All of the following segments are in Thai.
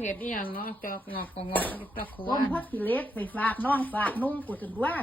เห็ดอีหยังเนาะจอกงอกกงอกตะขวต้มนพักกิเล็กไปฝากน้องฝากนุ่งกูจนว่า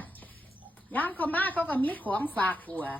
ย้ำเขามาเขาก็มีของฝากกูอะ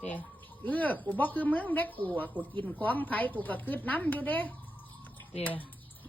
เตี้ยเออกูบอกคือมึงได้กูอะกูกินของไผกูก็คืดน้ำอยู่เด้เตี้ย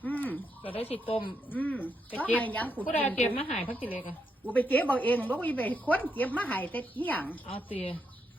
อืมก็ได้สิต้มอืมไปก็เก็บให้หยังกูผู้ใดเก็บมาใหายพักกิเลกอะกูไปเก็บเอาเองบ่กูไปค้นเก็บมาให้แต่เที่ยงเอาเตี้ย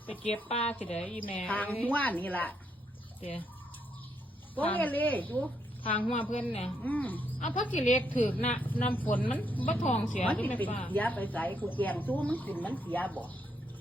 ไปเก็บป้าสิเด้ออีแม่ทางหัวนี่ล่ะเตี้ยโป้เล่ๆอยู่ ทางหัวเพื่อนเนี่ยอืมเอาพักกิเลกถือกนะน้ำฝนมันบ่ทองเสียมันใช่สิไหมเป็นป้าเสียไปใส่กูแกงตู้มันขึ้นมันเสียบ่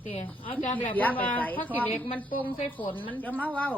เตี้ยเอาจากแล้วเสียเพราะว่าไปใส่พักกิเลกมันโป่งใส่ฝนมันจะมาเว้า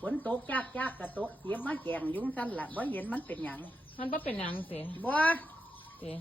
ฝนตกจากจากกระตกเสียมาแกงอยุ่งสั้นละบ่เห็นมันเป็นหยังมันบ่เป็นหยังเสียบ่เตี้ย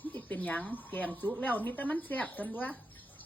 มันสิเป็นหยังแกงสุกแล้วมีแต่มันแซ่บกันด้วย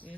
เตี้ย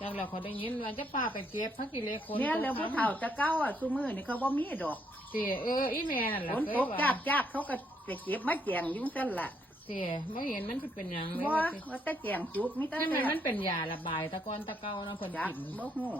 จากแล้วเขาได้ยินว่าจะป้าไปเก็บพักกิเลกคนเนี่ยแล้วผู้เฒ่าจะเก้าอะซุมือนี่เขาบ่มีดอกเตี้ยเอออีแม่นั่นแหฝละนเคตยกว่าจากจากเขาก็ไปเก็บมาแกงอยุ่งสั้นละเตี้ยไม่เห็นมันสิเป็นหยังเลยบ่ว่าสิว่าแต่แกงสุกมีแต่ใช่ไหมแซ่บมันเป็นยาระบายตะกอนตะเกาเนาะเพิ่นจักกินบ่ฮู้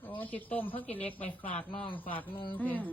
โอ้จิต้มพักกิเล็กไปฝากน้องฝากนุ่งอืเสียม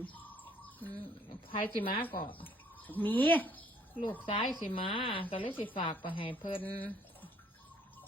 อืมใครสิมาก็มี ลูกซ้ายสิมาก็เลยสิฝากไปให้เพิ่น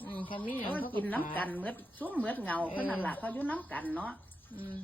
อืมคำนี้หยังเขาเขากินน้ำกันเหมือดซุ้มเหมือดเงาเพิ่นนั่นล่ะเขาอยู่น้ำกันเนาะอืม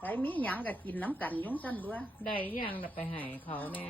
ไปมีหยังก็กินน้ำกันอยุ่งสั้นด้วยได้อิหยังน่ะไปให้เขาแน่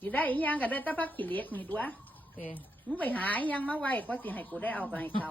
สิได้อีหยังก็ได้แต่พักขี้เหล็กนี่ด้วยเต้มึงไปหาอีหยังมาไว้ก็สิให้กูได้เอาไปให้เขา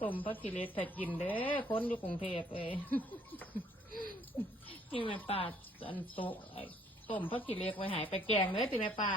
ต้มพักกิเล็กถ้ากินเด้อคนอยู่กรุงเทพเอ้ย นี่แม่ป้าอันโตไอ้ต้มพักกิเล็กไว้ให้ไปแกงเลยติแม่ป้า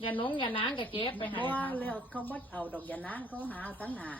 อย่านงอย่านางก็เก็บไปให้บ่เขาแล้วเขาบ่เอาดอกยานางเขาหาเอาตั้งหน้า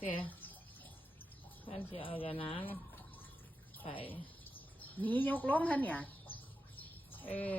เต้นั่นจะเอาอย่านางใส่หนียกลงท่านเนี่ยเออ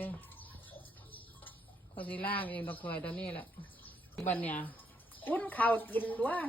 เขาสิล่างเองดอกถวยตัวนี้แหละบันเนี่ยอุ่นข้าวกินด้วย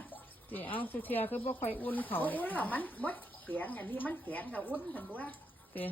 สิเอาสุเทียคือบ่ค่อยอุ่นเขาเขาอุ่นแล้วมันบ่แข็งอันนี้มันแข็งก็อุ่นกันด้วยเต้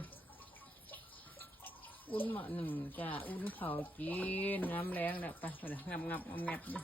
อุ่นหมาหนึ่งจ้าอุ่นเขากินน้ำแรงแล้วไปไปเลยงับงับงับงับดิ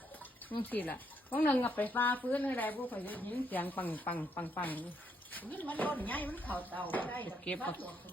มึงสิล่ะพวกหนึ่งงับไปฟ้าฟื้นให้ได้พวกข่อยจะยินเสียงปังปังปังปังนี่มันร้อนใหญ่มันเข้าเตาบ่ได้เก็บเอาดอกกัน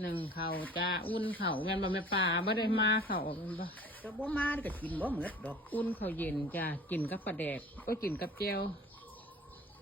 หนึ่งเข่าจ้าอุ่นเข่าแม่นบ่แม่ป่าบ่ได้มาเขาแม่นบ่ก็บ่มาก็กินบ่เหมือดดอกอุ่นเข่าเย็นจ้ากินกับปลาแดกก็กินกับแจว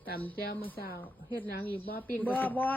ตำแจวเมื่อเช้าเฮ็ดหยังอีกบ่ปิ้งบ่ปสิบ่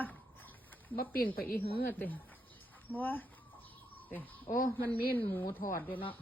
บ่ปิ้งไปอีหื้อเต้บ่เต้โอ้ มันมีหมูทอดด้วยเนาะ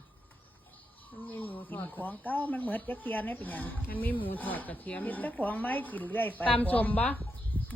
มันมีหมูทกิอนด ของเก่ามันหมดจักเทียนี่เป็นหยังมันมีหมูทอดกระเทียมกินแต่ของไม้กินเรื่อยไปตำสมบ่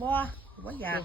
บ่บ่อยาก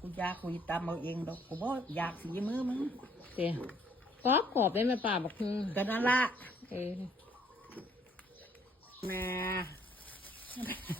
กูอยากกูสิตำเอาเองดอกกูบ่อยากสีมือมึงเต้กรอบกรอบได้ไหมป่าบักฮึงก็นั่นละเอ้ยแม่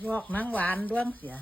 ลวกนังหวานด้วงเสีย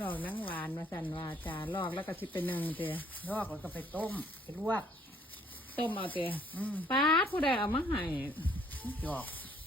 ลอกนังหวานมาสั่นว่าจ้าลอกแล้วก็สิเป็นหนึ่งเต้ลวกแล้วก็ไปต้มไปลวกต้มเอาเต้อืมป้าผู้ใดเอามาให้จอก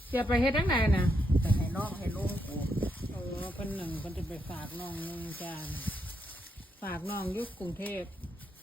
เดี๋ยวไปเฮ็ดจังไดน่ะไปให้น้องให้ลุงกูโอ้เพิ่นหนึ่งเพิ่นจะไปฝากน้องหนึงจานฝากน้องอยุคกรุงเทพ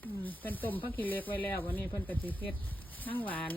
อืมเพิ่นต้มผักขี้เหล็กไว้แล้ววันนี้เพิ่นก็สิเฮ็ดทั้งหวาน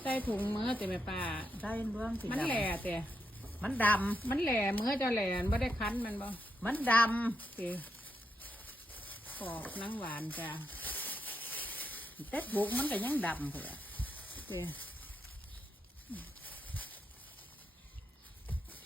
ใส่ถุงมือแต่แม่ป้าได้ด้วงสีมันดำแหล่แต่ มันดมันแหล่มือเจะแหล่บ่ได้คั้นมันบ่ำ มันดสิปอกนังหวานจ้ะำแต่บุกมันก็ยังดำเผื่อสิ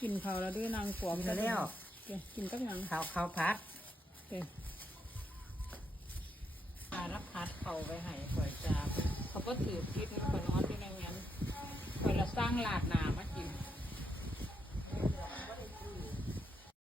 กินเขาวแล้วด้วยนางปอกกินแล้วสิกินกับหยังข้าวข้าวผัดมารับพัดเขาไปให้ข่อยจ้าเขาก็ถือพิษนะข่อยนอนที่นั่นงั้นข่อยละสร้างลาดหนามากิน